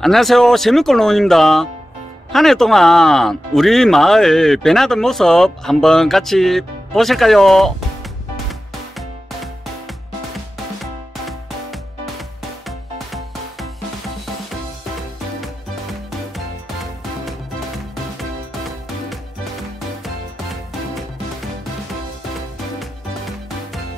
안녕하세요. 재밌골로원입니다. 한 해 동안 우리 마을 변하던 모습 한번 같이 보실까요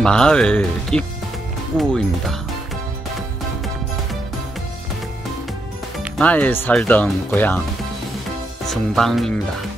마을 입구입니다. 나의 살던 고향 성방입니다.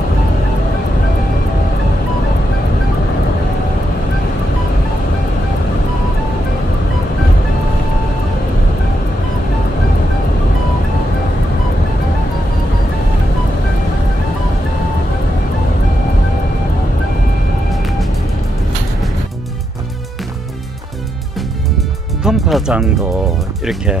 펌퍼장도 이렇게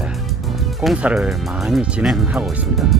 공사를 많이 진행하고 있습니다.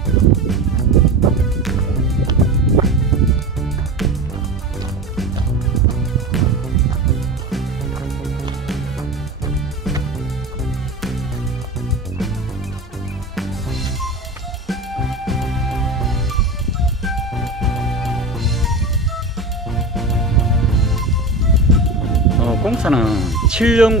공사는 7년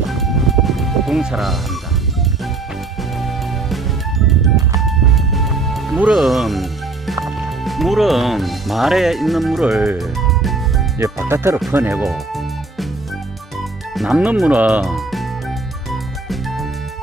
공사라 합니다. 물은 물은 말에 있는 물을 바깥으로 퍼내고 남는 물은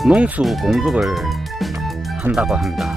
농수 공급을 한다고 합니다.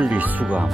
분리수거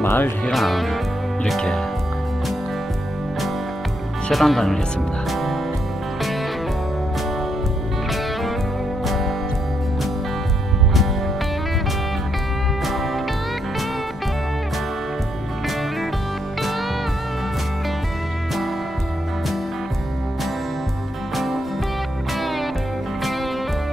마을 회랑 이렇게 세단단을 했습니다.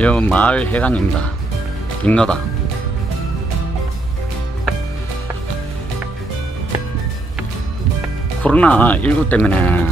여 마을 해관입니다. 빅노당. 코로나19 때문에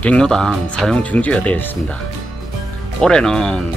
갱로당 사용 중지가 되어 있습니다. 올해는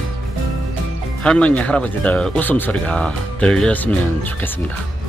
할머니, 할아버지들 웃음소리가 들렸으면 좋겠습니다.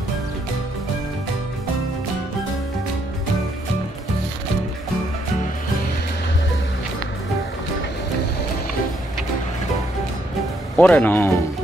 올해는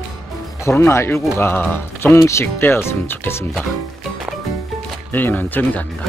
코로나19가 종식되었으면 좋겠습니다. 여기는 정자입니다.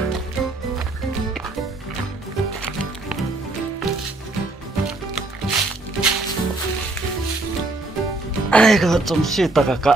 아이고 좀 쉬었다 갈까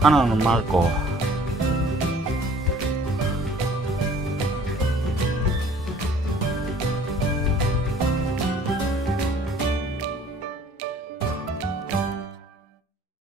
하나는 맑고